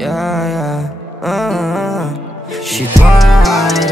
Și doare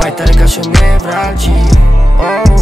Mai tare ca și o nevralgie oh, oh.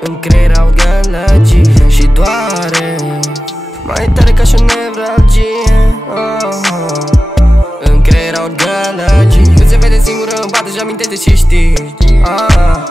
În creier au gălăgii Și doare Mai tare ca și o nevralgie oh, oh. În creier au gălăgii Când se vede singură îmi bate și amintește și știi ah.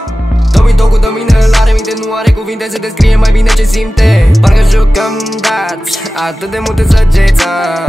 Domnul cu domine îl are minte Nu are cuvinte să descrie mai bine ce simte Parcă jucăm dați Atât de multe săgeți Prea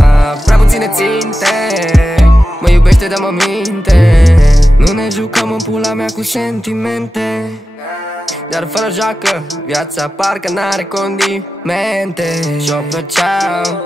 puține ținte. Mă iubește, dar mă minte. Nu ne jucăm în pula mea cu sentimente. Dar fără joacă, viața parcă n-are condimente. Și-o plăceam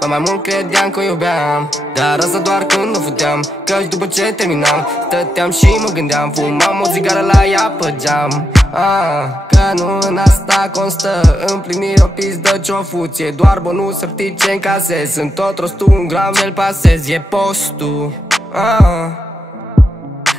Ba mai mult credeam că o iubeam. Dar asta doar când o futeam Căci după ce terminam Stăteam și mă gândeam. Fumam o țigară la ea pe geam ah, Că nu în asta constă. Împlinirea o pizdă ce-o fuție. Doar bonusuri ce încasez Sunt tot rostul un gram ce-l pasez. E postul. Ah,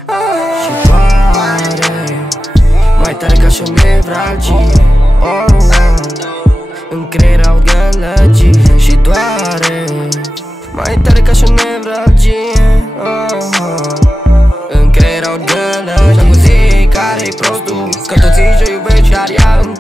ah. Și doare Mai tare ca și o nevralgie. Oh, oh. În creier au gălăgii Și doare Mai tare ca și o nevralgie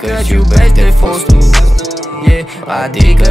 ea încă iubește fostul. Yeah. Adică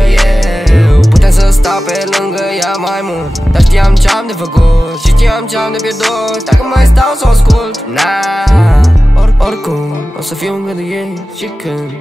eu Puteam să stau pe lângă ea mai mult. Dar știam ce-am de făcut Și știam ce-am de pierdut. Dacă mai stau să o ascult Nah Or Oricum o să fiu lângă de ei Și când?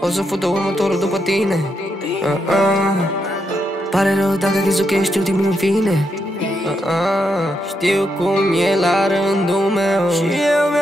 O să fută următorul după tine. Uh-uh. Pare rău dacă crezi că ești ultimul în fine. Uh-uh. Știu cum e la rândul meu. Și eu mi-am luat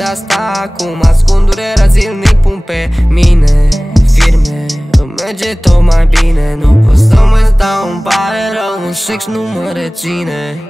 filme De-asta acum ascund durerea zilnic Pun pe mine firme. Îmi merge tot mai bine Nu pot să mai stau, îmi pare rău Un sex nu mă reține.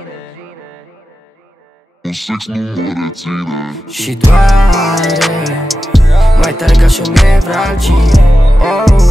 Un sex nu mă reține. Și doare mai tare ca și o nevralgie. Oh, oh.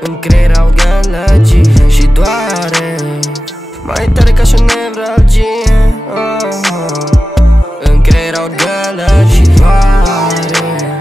În creier au gălăgii. Și doare Mai tare ca și o nevralgie. Oh, oh. În creier au gălăgii Și doare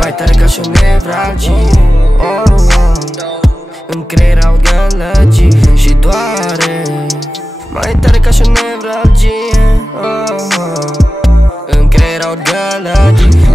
Mai tare ca și o nevralgie oh, oh. În creier au gălăgii Și doare. Mai tare ca și o nevralgie oh, oh. În creier au gălăgii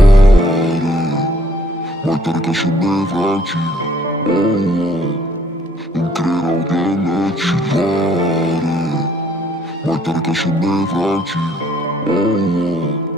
Mai tare ca și nevralgii oh, oh. În creier au gălăgii Vare Mai tare ca și nevralgii oh, oh.